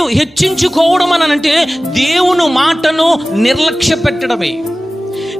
దేవు హెచ్చించుకోవడం అని అంటే దేవుని మాటను నిర్లక్ష్య పెట్టడమే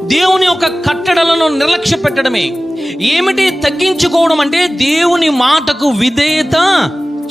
దేవుని యొక్క కట్టడలను నిర్లక్ష్య పెట్టడమే ఏమిటి తగ్గించుకోవడం అంటే దేవుని మాటకు విధేయత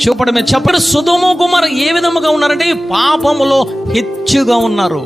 చూపడమే. చెప్పడు సుధుమ కుమార్ ఏ విధముగా ఉన్నారంటే పాపములో హెచ్చుగా ఉన్నారు.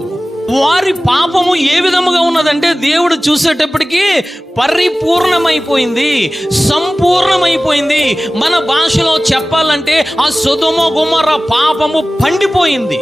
వారి పాపము ఏ విధముగా ఉన్నదంటే దేవుడు చూసేటప్పటికీ పరిపూర్ణమైపోయింది సంపూర్ణమైపోయింది. మన భాషలో చెప్పాలంటే ఆ సుధుమ గుమర పాపము పండిపోయింది.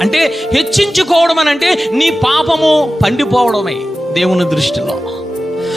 అంటే హెచ్చించుకోవడం అని అంటే నీ పాపము పండిపోవడమే దేవుని దృష్టిలో.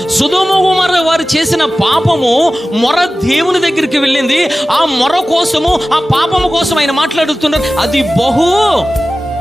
సుధోమ కుమార వారు చేసిన పాపము మొర దేవుని దగ్గరికి వెళ్ళింది. ఆ మొర కోసము ఆ పాపము కోసం ఆయన మాట్లాడుతున్నారు. అది బహు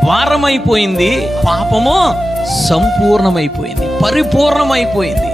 భారమైపోయింది పాపము సంపూర్ణమైపోయింది. పరిపూర్ణమైపోయింది.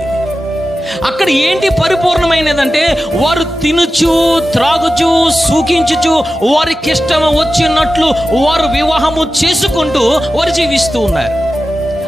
అక్కడ ఏంటి పరిపూర్ణమైనదంటే వారు తినుచు త్రాగుచు సూకించుచు వారికి ఇష్టం వచ్చినట్లు వారు వివాహము చేసుకుంటూ వారు జీవిస్తూ ఉన్నారు.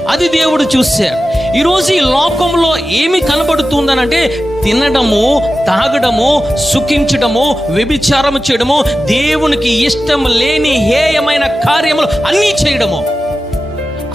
అది దేవుడు చూశాడు. ఈరోజు ఈ లోకంలో ఏమి కనబడుతుందనంటే తినడము తాగడము సుఖించడము వ్యభిచారము చేయడము దేవునికి ఇష్టం లేని హేయమైన కార్యములు అన్నీ చేయడము.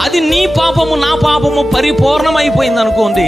అది నీ పాపము నా పాపము పరిపూర్ణమైపోయింది అనుకోండి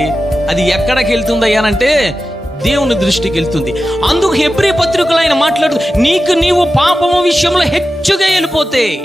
అది ఎక్కడికి వెళ్తుందయ్యానంటే దేవుని దృష్టికి వెళ్తుంది. అందుకు హెబ్రి పత్రికలు ఆయన మాట్లాడుతూ నీకు నీవు పాపము విషయంలో హెచ్చుగా వెళ్ళిపోతే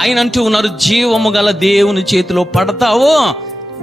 ఆయన అంటూ ఉన్నారు జీవము గల దేవుని చేతిలో పడతావో?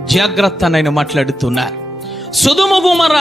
జాగ్రత్త అని ఆయన మాట్లాడుతున్నారు. సుధుమ గుమర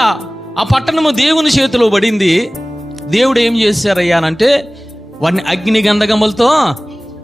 ఆ పట్టణము దేవుని చేతిలో పడింది. దేవుడు ఏం చేశారయ్యానంటే వాడిని అగ్ని గంధగములతో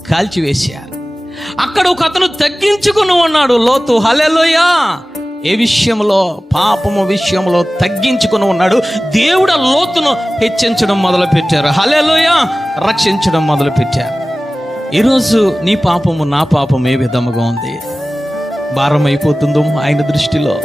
కాల్చివేశారు. అక్కడ ఒక అతను తగ్గించుకుని ఉన్నాడు లోతు హలెలోయా ఏ విషయంలో పాపము విషయంలో తగ్గించుకుని ఉన్నాడు. దేవుడు లోతును హెచ్చించడం మొదలు పెట్టారు హలెలోయ రక్షించడం మొదలు పెట్టారు ఈరోజు నీ పాపము నా పాపం ఏ విధముగా ఉంది? భారం అయిపోతుందో ఆయన దృష్టిలో.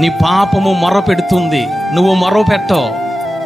నీ పాపము మొర పెడుతుంది నువ్వు మొర పెట్టవు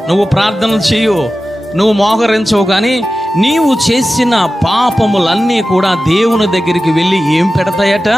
నువ్వు ప్రార్థనలు చేయు. నువ్వు మోకరించవు కానీ నీవు చేసిన పాపములన్నీ కూడా దేవుని దగ్గరికి వెళ్ళి ఏం పెడతాయట?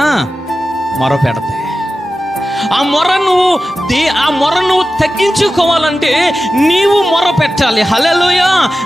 మొర పెడతాయి ఆ మొర నువ్వు దే ఆ మొర నువ్వు తగ్గించుకోవాలంటే నీవు మొర పెట్టాలి. హలెలోయ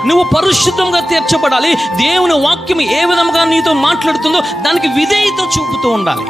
నువ్వు పరిశుద్ధంగా తీర్చబడాలి. దేవుని వాక్యం ఏ విధంగా నీతో మాట్లాడుతుందో దానికి విధేయత చూపుతూ ఉండాలి.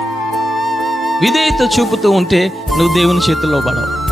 విధేయత చూపుతూ ఉంటే నువ్వు దేవుని చేతుల్లో పడవు.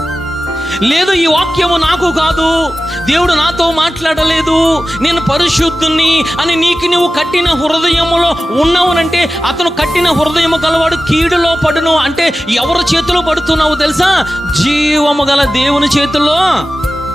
లేదు ఈ వాక్యము నాకు కాదు. దేవుడు నాతో మాట్లాడలేదు. నేను పరిశుద్ధుని అని నీకు నువ్వు కట్టిన హృదయములో ఉన్నావునంటే అతను కట్టిన హృదయము గలవాడు కీడులో పడును అంటే ఎవరి చేతిలో పడుతున్నావు తెలుసా? జీవము గల దేవుని చేతిలో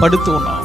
పడుతున్నావు.